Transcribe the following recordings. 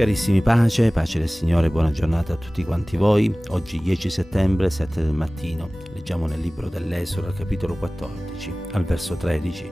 Carissimi pace, pace del Signore, buona giornata a tutti quanti voi. Oggi 10 settembre, 7 del mattino, leggiamo nel libro dell'Esodo, capitolo 14, al verso 13.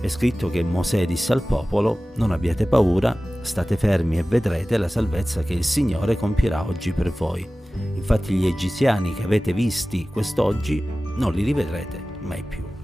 È scritto che Mosè disse al popolo, non abbiate paura, state fermi e vedrete la salvezza che il Signore compierà oggi per voi. Infatti gli egiziani che avete visti quest'oggi non li rivedrete mai più.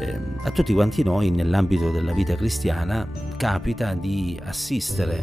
Eh, a tutti quanti noi nell'ambito della vita cristiana capita di assistere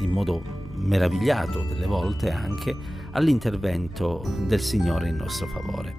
in modo meravigliato delle volte anche all'intervento del Signore in nostro favore.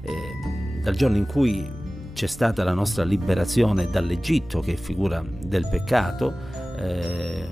Eh, dal giorno in cui c'è stata la nostra liberazione dall'Egitto, che è figura del peccato, eh,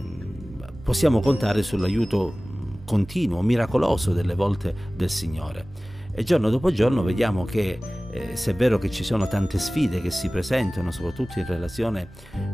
possiamo contare sull'aiuto continuo, miracoloso delle volte del Signore. E giorno dopo giorno vediamo che eh, se è vero che ci sono tante sfide che si presentano, soprattutto in relazione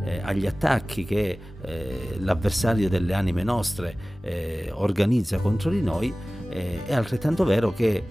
eh, agli attacchi che eh, l'avversario delle anime nostre eh, organizza contro di noi, eh, è altrettanto vero che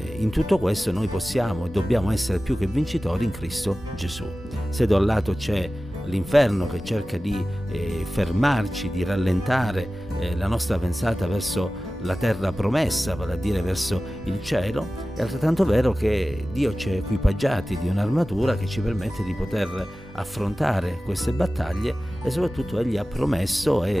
in tutto questo noi possiamo e dobbiamo essere più che vincitori in Cristo Gesù. Se da un lato c'è l'inferno che cerca di eh, fermarci, di rallentare eh, la nostra pensata verso la terra promessa, vale a dire verso il cielo, è altrettanto vero che Dio ci ha equipaggiati di un'armatura che ci permette di poter affrontare queste battaglie e soprattutto Egli ha promesso e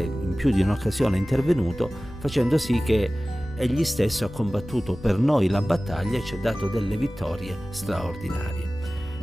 in più di un'occasione è intervenuto facendo sì che Egli stesso ha combattuto per noi la battaglia e ci ha dato delle vittorie straordinarie.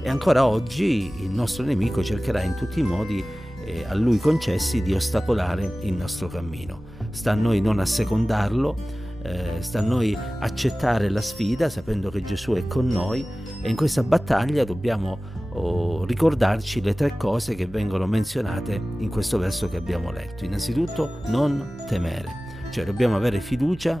E ancora oggi il nostro nemico cercherà in tutti i modi eh, a lui concessi di ostacolare il nostro cammino. Sta a noi non assecondarlo, eh, sta a noi accettare la sfida sapendo che Gesù è con noi e in questa battaglia dobbiamo oh, ricordarci le tre cose che vengono menzionate in questo verso che abbiamo letto. Innanzitutto non temere cioè dobbiamo avere fiducia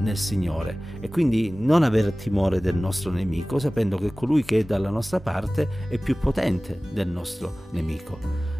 nel Signore e quindi non avere timore del nostro nemico, sapendo che colui che è dalla nostra parte è più potente del nostro nemico.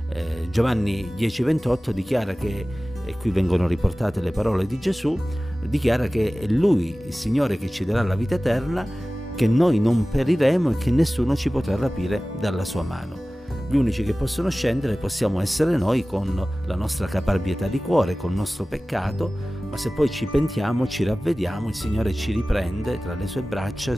Eh, Giovanni 10:28 dichiara che, e qui vengono riportate le parole di Gesù, dichiara che è Lui, il Signore, che ci darà la vita eterna, che noi non periremo e che nessuno ci potrà rapire dalla sua mano. Gli unici che possono scendere possiamo essere noi con la nostra caparbietà di cuore, con il nostro peccato, ma se poi ci pentiamo, ci ravvediamo, il Signore ci riprende tra le sue braccia,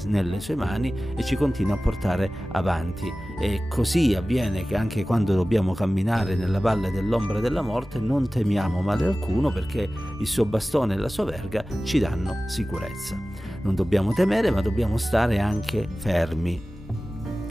nelle sue mani e ci continua a portare avanti. E così avviene che anche quando dobbiamo camminare nella valle dell'ombra della morte non temiamo male alcuno perché il suo bastone e la sua verga ci danno sicurezza. Non dobbiamo temere, ma dobbiamo stare anche fermi.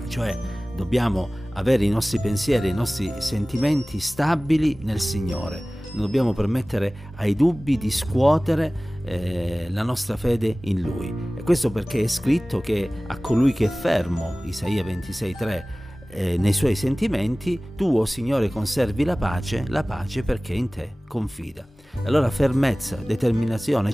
Cioè dobbiamo avere i nostri pensieri, i nostri sentimenti stabili nel Signore non dobbiamo permettere ai dubbi di scuotere eh, la nostra fede in Lui. E questo perché è scritto che a colui che è fermo, Isaia 26,3, eh, nei suoi sentimenti, tu, o oh Signore, conservi la pace, la pace perché in te confida. Allora fermezza, determinazione,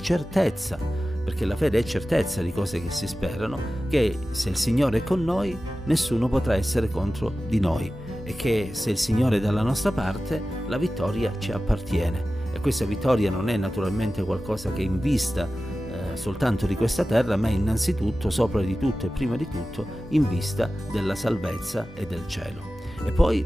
certezza, perché la fede è certezza di cose che si sperano, che se il Signore è con noi, nessuno potrà essere contro di noi e che se il Signore è dalla nostra parte, la vittoria ci appartiene. E questa vittoria non è naturalmente qualcosa che in vista eh, soltanto di questa terra, ma innanzitutto, sopra di tutto e prima di tutto, in vista della salvezza e del cielo. E poi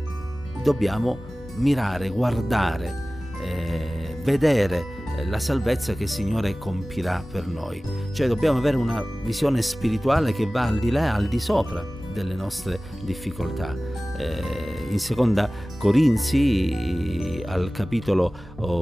dobbiamo mirare, guardare, eh, vedere la salvezza che il Signore compirà per noi. Cioè dobbiamo avere una visione spirituale che va al di là al di sopra delle nostre difficoltà. Eh, in seconda Corinzi al capitolo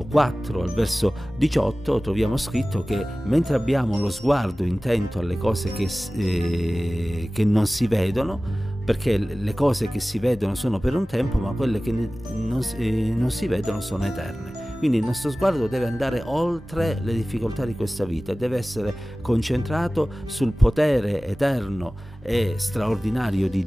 4 al verso 18 troviamo scritto che mentre abbiamo lo sguardo intento alle cose che, eh, che non si vedono perché le cose che si vedono sono per un tempo ma quelle che non, eh, non si vedono sono eterne quindi il nostro sguardo deve andare oltre le difficoltà di questa vita, deve essere concentrato sul potere eterno e straordinario di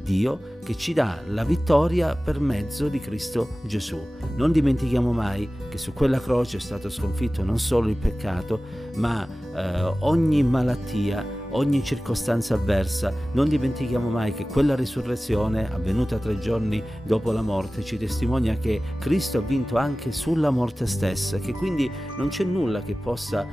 Dio che ci dà la vittoria per mezzo di Cristo Gesù. Non dimentichiamo mai che su quella croce è stato sconfitto non solo il peccato, ma eh, ogni malattia, ogni circostanza avversa. Non dimentichiamo mai che quella risurrezione, avvenuta tre giorni dopo la morte, ci testimonia che Cristo ha vinto anche sulla morte stessa, che quindi non c'è nulla che possa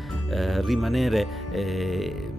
eh, rimanere eh,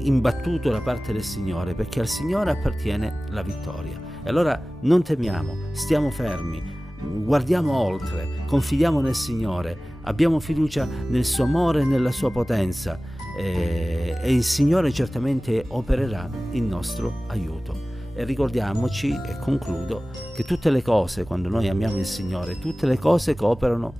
imbattuto da parte del Signore, perché al Signore appartiene la vittoria. E allora non temiamo, stiamo fermi, guardiamo oltre, confidiamo nel Signore, abbiamo fiducia nel suo amore e nella sua potenza eh, e il Signore certamente opererà il nostro aiuto. E ricordiamoci, e concludo, che tutte le cose, quando noi amiamo il Signore, tutte le cose cooperano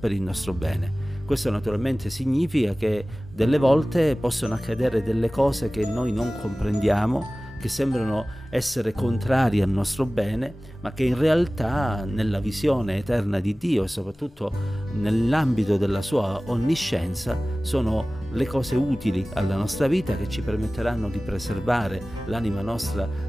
per il nostro bene. Questo naturalmente significa che delle volte possono accadere delle cose che noi non comprendiamo, che sembrano essere contrarie al nostro bene, ma che in realtà nella visione eterna di Dio e soprattutto nell'ambito della sua onniscienza sono le cose utili alla nostra vita che ci permetteranno di preservare l'anima nostra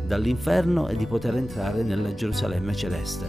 dall'inferno e di poter entrare nella Gerusalemme celeste.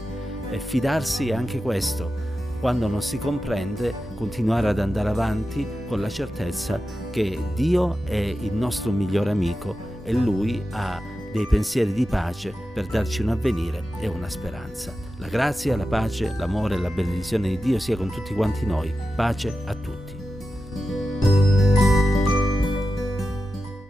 E fidarsi è anche questo, quando non si comprende, continuare ad andare avanti con la certezza che Dio è il nostro migliore amico e Lui ha dei pensieri di pace per darci un avvenire e una speranza. La grazia, la pace, l'amore e la benedizione di Dio sia con tutti quanti noi. Pace a tutti.